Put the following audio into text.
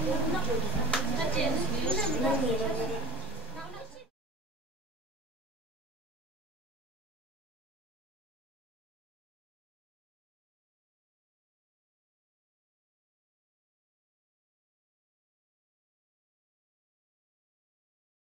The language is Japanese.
何